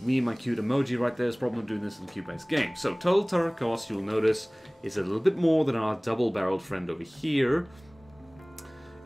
me and my cute emoji right there is probably doing this in a cube-based game. So total turret cost, you'll notice, is a little bit more than our double-barreled friend over here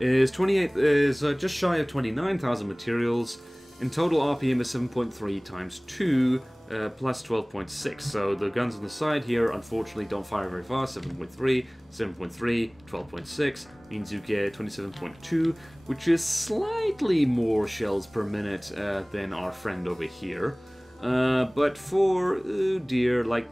is 28 is uh, just shy of 29,000 materials. In total, RPM is 7.3 times 2, uh, plus 12.6. So the guns on the side here, unfortunately, don't fire very fast. 7.3, 7.3, 12.6 means you get 27.2, which is slightly more shells per minute uh, than our friend over here. Uh, but for, oh dear, like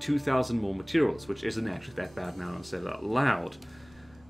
2,000 more materials, which isn't actually that bad now said out loud.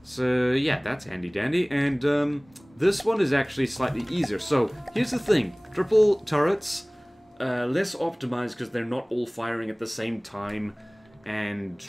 So yeah, that's handy dandy. And um, this one is actually slightly easier. So here's the thing, triple turrets, uh, less optimized because they're not all firing at the same time. And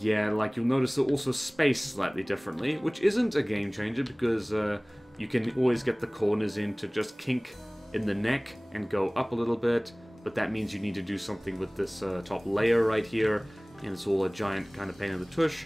yeah, like you'll notice they're also spaced slightly differently, which isn't a game changer because uh, you can always get the corners in to just kink in the neck and go up a little bit. But that means you need to do something with this uh, top layer right here. And it's all a giant kind of pain in the tush.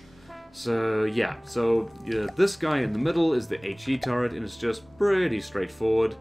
So yeah, so uh, this guy in the middle is the HE turret and it's just pretty straightforward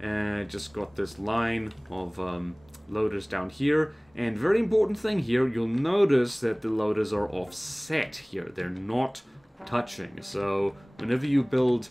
and just got this line of um, loaders down here. And very important thing here, you'll notice that the loaders are offset here. They're not touching. So whenever you build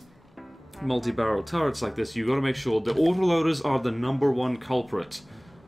multi-barrel turrets like this, you got to make sure the autoloaders are the number one culprit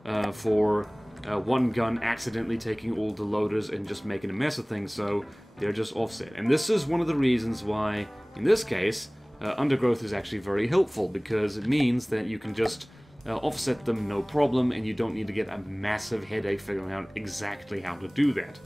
uh, for uh, one gun accidentally taking all the loaders and just making a mess of things. So they're just offset. And this is one of the reasons why, in this case, uh, undergrowth is actually very helpful because it means that you can just uh, offset them no problem and you don't need to get a massive headache figuring out exactly how to do that.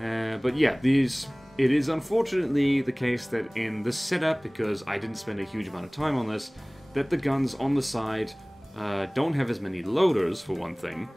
Uh, but yeah, these it is unfortunately the case that in this setup, because I didn't spend a huge amount of time on this, that the guns on the side uh, don't have as many loaders, for one thing,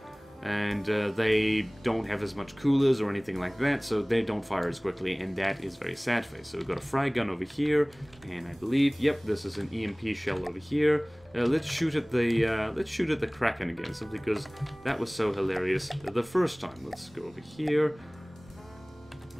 and uh, they don't have as much coolers or anything like that, so they don't fire as quickly, and that is very sad face. So we've got a fry gun over here, and I believe, yep, this is an EMP shell over here. Uh, let's shoot at the uh, let's shoot at the Kraken again, simply because that was so hilarious the first time. Let's go over here.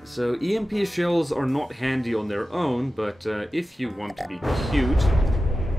So EMP shells are not handy on their own, but uh, if you want to be cute,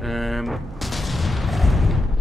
um,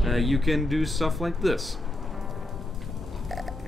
uh, you can do stuff like this.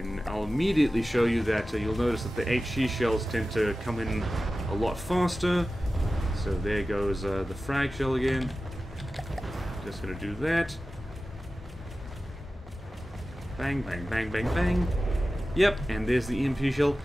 And I'll immediately show you that uh, you'll notice that the HE shells tend to come in a lot faster. So there goes uh, the frag shell again. Just gonna do that. Bang, bang, bang, bang, bang. Yep, and there's the EMP shell.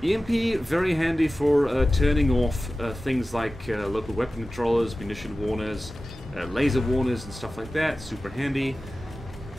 EMP, very handy for uh, turning off uh, things like uh, local weapon controllers, munition warners, uh, laser warners and stuff like that. Super handy.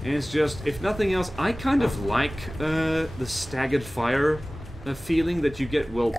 And it's just, if nothing else, I kind of like uh, the staggered fire uh, feeling that you get. Well,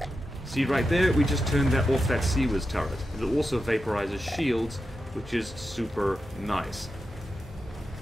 see right there, we just turned that off that CIWS turret. It also vaporizes shields, which is super nice.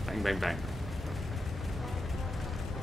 Bang, bang, bang.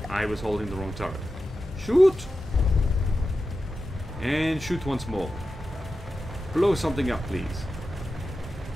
I was holding the wrong turret. Shoot! And shoot once more. Blow something up, please.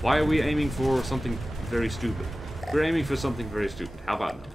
Why are we aiming for something very stupid? We're aiming for something very stupid. How about now?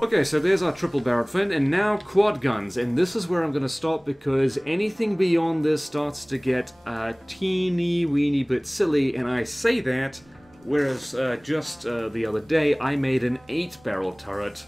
Okay, so there's our triple barrel friend, and now quad guns, and this is where I'm going to stop because anything beyond this starts to get a teeny weeny bit silly, and I say that, whereas uh, just uh, the other day I made an 8 barrel turret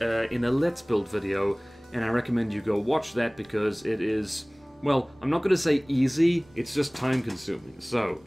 uh, in a Let's Build video, and I recommend you go watch that because it is, well, I'm not going to say easy, it's just time consuming. So,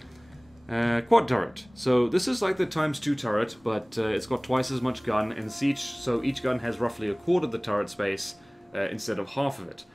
uh, quad turret. So this is like the times 2 turret, but uh, it's got twice as much gun, and each, so each gun has roughly a quarter of the turret space uh, instead of half of it.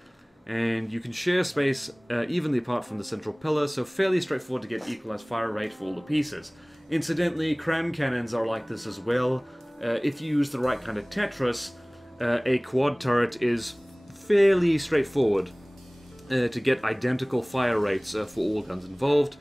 And you can share space uh, evenly apart from the central pillar, so fairly straightforward to get equalized fire rate for all the pieces. Incidentally, cram cannons are like this as well. Uh, if you use the right kind of Tetris, uh, a quad turret is fairly straightforward to get identical fire rates for all guns involved.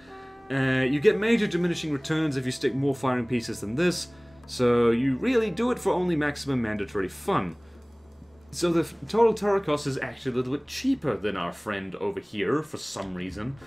Uh, you get major diminishing returns if you stick more firing pieces than this, so you really do it for only maximum mandatory fun. So the total turret cost is actually a little bit cheaper than our friend over here, for some reason.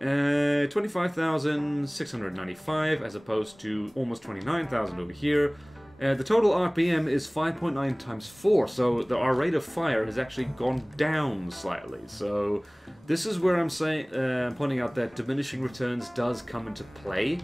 Uh, 25,695 as opposed to almost 29,000 over here. Uh, the total RPM is 5.9 times 4, so the, our rate of fire has actually gone down slightly. So this is where I'm saying, uh, pointing out that diminishing returns does come into play.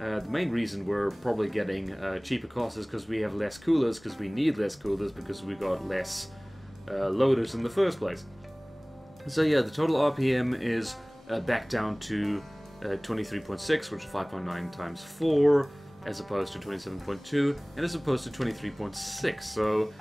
Uh, the main reason we're probably getting uh, cheaper costs is because we have less coolers, because we need less coolers, because we got less uh, loaders in the first place. So yeah, the total RPM is uh, back down to 23.6, which is 5.9 times 4 as opposed to 27.2 and as opposed to 23.6 so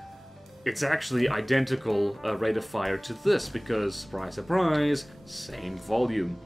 it's actually identical uh, rate of fire to this because, surprise, surprise, same volume.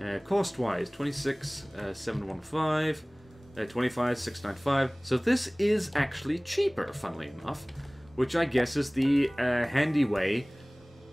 Uh, Cost-wise, 26, uh, 715, uh, 25, 695. So this is actually cheaper, funnily enough, which I guess is the uh, handy way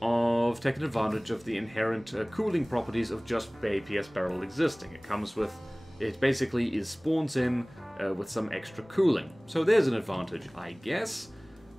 of taking advantage of the inherent uh, cooling properties of just APS barrel existing. It comes with, it basically is spawns in uh, with some extra cooling. So there's an advantage, I guess.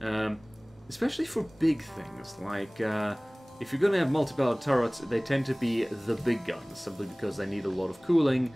Um, especially for big things, like uh, if you're going to have multi-barrel turrets, they tend to be the big guns, simply because they need a lot of cooling,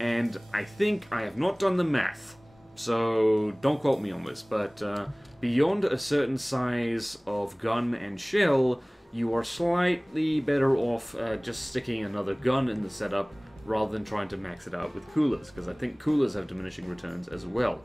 and I think I have not done the math, so don't quote me on this, but uh, beyond a certain size of gun and shell, you are slightly better off uh, just sticking another gun in the setup rather than trying to max it out with coolers, because I think coolers have diminishing returns as well.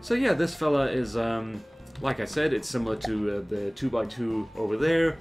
So yeah, this fella is, um, like I said, it's similar to uh, the 2x2 over there,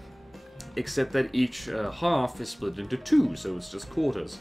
except that each uh, half is split into two, so it's just quarters.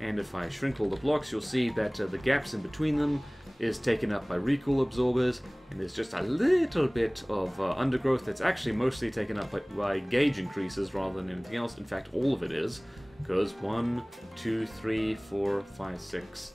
And if I shrink all the blocks, you'll see that uh, the gaps in between them is taken up by recoil absorbers, and there's just a little bit of uh, undergrowth that's actually mostly taken up by, by, gauge increases rather than anything else. In fact, all of it is, because one, two, three, four, five, six,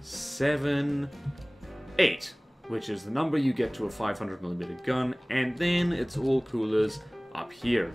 seven, eight, which is the number you get to a 500mm gun, and then it's all coolers up here.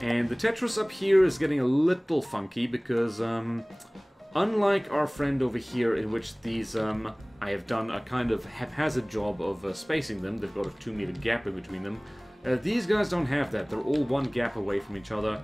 And the Tetris up here is getting a little funky because, um, unlike our friend over here in which these um, I have done a kind of haphazard job of uh, spacing them. They've got a two meter gap in between them. Uh, these guys don't have that. They're all one gap away from each other.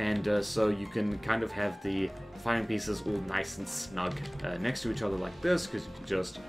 And uh, so you can kind of have the firing pieces all nice and snug uh, next to each other like this, because you can just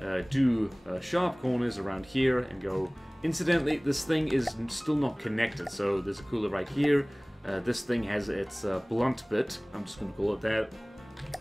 uh, do uh, sharp corners around here and go... Incidentally, this thing is still not connected, so there's a cooler right here. this thing has its blunt bit, I'm just going to call it that,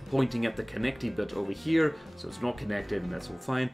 pointing at the connecting bit over here, so it's not connected and that's all fine.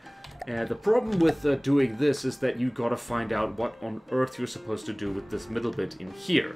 Uh, the problem with uh, doing this is that you gotta find out what on earth you're supposed to do with this middle bit in here.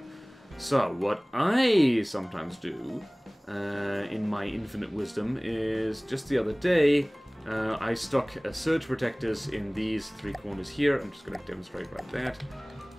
So, what I sometimes do, uh, in my infinite wisdom, is just the other day, uh, I stuck uh, surge protectors in these three corners here. I'm just gonna demonstrate right that.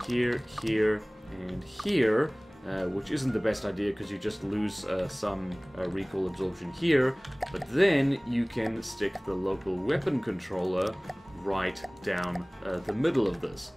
Here, here, and here. Uh, which isn't the best idea because you just lose uh, some uh, recoil absorption here, but then you can stick the local weapon controller right down uh, the middle of this.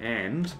And,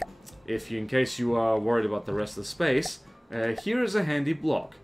if you, in case you are worried about the rest of the space, uh, here is a handy block.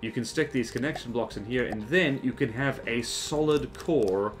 you can stick these connection blocks in here, and then you can have a solid core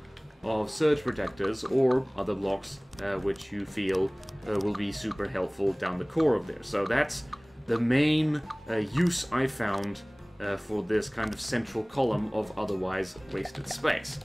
of surge protectors or other blocks uh, which you feel uh, will be super helpful down the core of there. So that's the main uh, use I found uh, for this kind of central column of otherwise wasted space.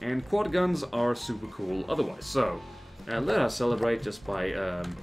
And quad guns are super cool otherwise. So uh, let us celebrate just by um,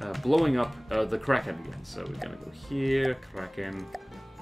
uh, blowing up the Kraken again. So we're gonna go here, Kraken,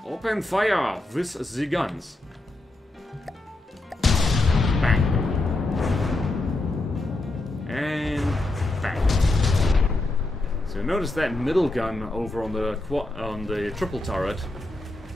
open fire with the guns. Bang. And bang. So notice that middle gun over on the on the triple turret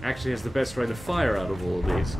actually has the best rate of fire out of all of these.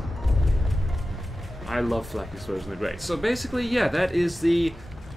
I love flak explosion, they're great. So basically, yeah, that is the...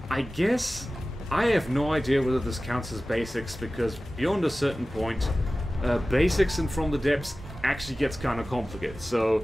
I guess... I have no idea whether this counts as basics, because beyond a certain point, uh, basics and From the Depths actually gets kind of complicated. So,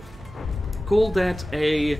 call that a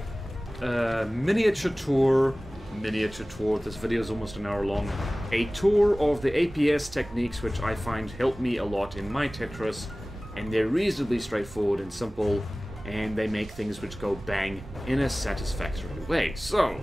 uh, miniature tour miniature tour. This video is almost an hour long. A tour of the APS techniques which I find help me a lot in my Tetris. And they're reasonably straightforward and simple. And they make things which go bang in a satisfactory way. So,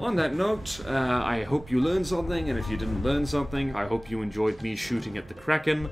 on that note, uh, I hope you learned something. And if you didn't learn something, I hope you enjoyed me shooting at the Kraken.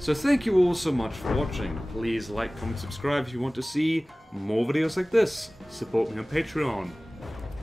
So thank you all so much for watching. Please like, comment, subscribe if you want to see more videos like this. Support me on Patreon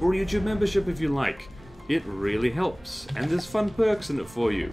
or YouTube membership if you like. It really helps, and there's fun perks in it for you.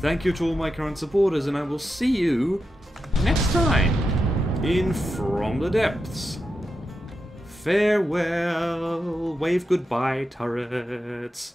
Thank you to all my current supporters, and I will see you next time in From the Depths. Farewell, wave goodbye, turrets.